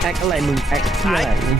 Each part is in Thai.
แท็กอะไรมึงแท็กที่อะไร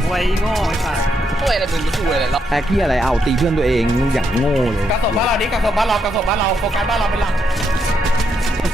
ไว้โง่ไอ้สัสช่วยอะไรมึงช่วยอะไรเราแท็กที่อะไรเอาตีเพื่อนตัวเองอย่างโง่เลยกระสบบ้านเราดิกระสบบ้านเรากระสบบ้านเราโฟกัสบ้านเราเป็นหลัก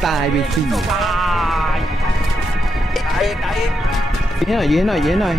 ตายไปสี่ตายตายตายยืนหน่อยยืนหน่อยยืนหน่อย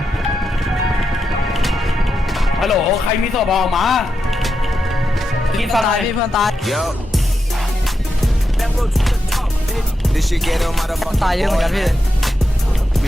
ฮัลโหลใครมีศพออกมากินสไนพี่เพื่อนตาย Yo. This shit get on motherfucking ตายเยอะเหมือนกันพี่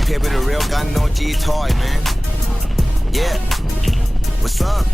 We pay with a real gun, no G toy, man. Yeah. What's up?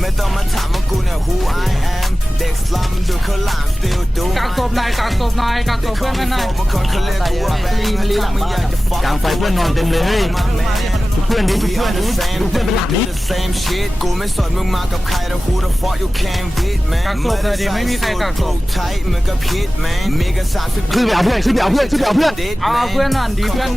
ไม่ต้องมาถามว่ากูเนี่ย who I am เด็กสลัมดูเขาหลาม still do กักศพนายกักศพนายกักศพเพื่อนกันหน่อย บางคนเขาเรียกกูว่าแบงค์ถ้ามึงอยากจะ fuck กลางไฟเพื่อนนอนเต็มเลยเฮ้ยทุก เพื่อนดิทุกเพื่อนดิทุกเพื่อนเป็นหลักดิ the same shit กูไม่สนมึงมากับใครแต่ who the fuck you can beat man กักศพเลยดิไม่มีใครกักศพไทยเหมือนกับพิษ man มีกันสามสิบขึ้นไปเอาเพื่อนขึ้นไปเอาเพื่อนขึ้นไปเอาเพื่อนเอาเพื่อนหน่อยดีเพื่อน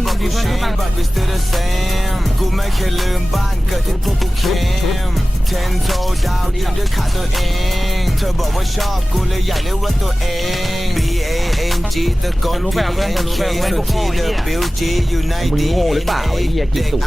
ดีเพื่อนขึ้นมา but we still the same กูไม่เคยลืมบ้านเกิดที่พวกกูเข้ม ten toe down ยืนด้วยขาตัวเอง เธอบอกว่าชอบกูเลยอยากเรียกว่าตัวเอง B A N G ตะโกนจะรู้ P แบบเพื่อน N จะรู้ K แบบเพื่อนสุดที่ W G อยู่ในมึง D โง่หรือเปล่า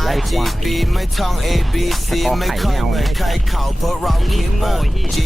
ไอ้เหี้ยกินตูดไล่ควาย G ไม่ท่อง A B C ขอไข่ไม่ค่อยไม่เอาเหมือนใครเขาเพราะเราคิดว่า G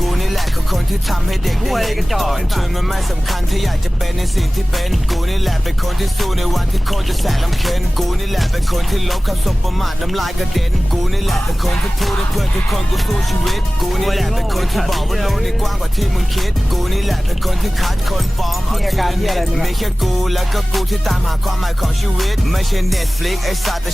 กูนี่แหละคือคนที่ทำให้เด็กได้เห็นตอนทุนมันไม่สำคัญถ้าอยากจะเป็นในสิ่งที่เป็น กูนี่แหละเป็นคนที่สู้ในวันที่โคตรจะแสนลำเค็นกูนี่แหละเป็นคนที่ลบคำสบประมาทน้ำลายกระเด็น กูนี่แหละเป็นคนที่พูดให้เพื่อนทุกคนกูสู้ชีวิต กูนี่แหละเป็ นคนที่บอกว่าโลกนี้กว้างกว่าที่มึงคิด กูนี่แหละเป็นคนที่คัดคนปลอมเอาทีละนิดไม่แค่กูแล้วก็กูที่ตามหาความหมายของชีวิต ไม่ใช่ Netflix ไอ้สัตว์แต่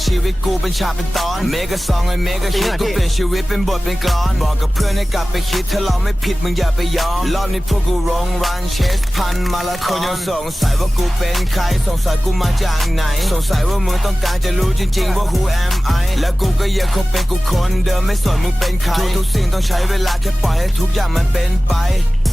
ชีวิตกูเป็นฉากเป็นตอนเมกะซองไอ้เมกะฮิตกูเปลี่ยนชีวิตเป็นบทเป็นกลอน บอกกับเพื่อนให้กลับไปคิดถ้าเราไม่ผิดมึงอย่าไปยอมรอบนี้พวกกูรงรันเชสพันมาละคนยังสงสัยว่ากูเป็นใครสงสัยกูมาจากไหน สงสัยว่ามึงต้องการจะรู้จริง ๆ ว่า who am I และกูก็ยังคงเป็นกูคนเดิมไม่สนมึงเป็นใครทุกๆสิ่งต้องใช้เวลาแค่ปล่อยให้ทุกอย่างมันเป็นไป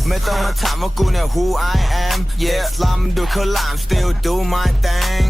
ไม่ต้องมาถามว่ากูเนี่ย who I am yeah สลัมดูเขาหลาม still do my thing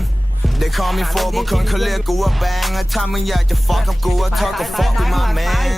They call me for บางคนเขาเรียกกูว่าแบงถ้ามึงอยากจะ fuck กับกูว่า talk กับ fuck with my man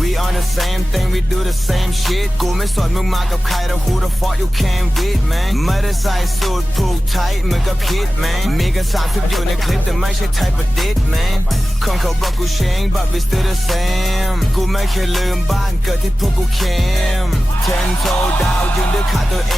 We on the same thing we do the same shit กูไม่สนมึงมากับใครแต่ who the fuck you can with man ไม่ได้ใส่สูทผูกไทเหมือนกับพิษ man มีกันสามสิบอยู่ในคลิปแต่ไม่ใช่ type of dick man คนเขาบอกกู change but we still the same กูไม่เคยลืมบ้านเกิดที่พวกกูเข้ม ten toe down ยืนด้วยขาตัวเอ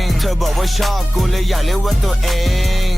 ง เธอบอกว่าชอบกูเลยอยากเรียกว่าตัวเอง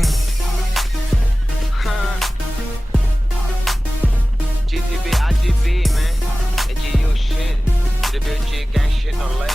the last.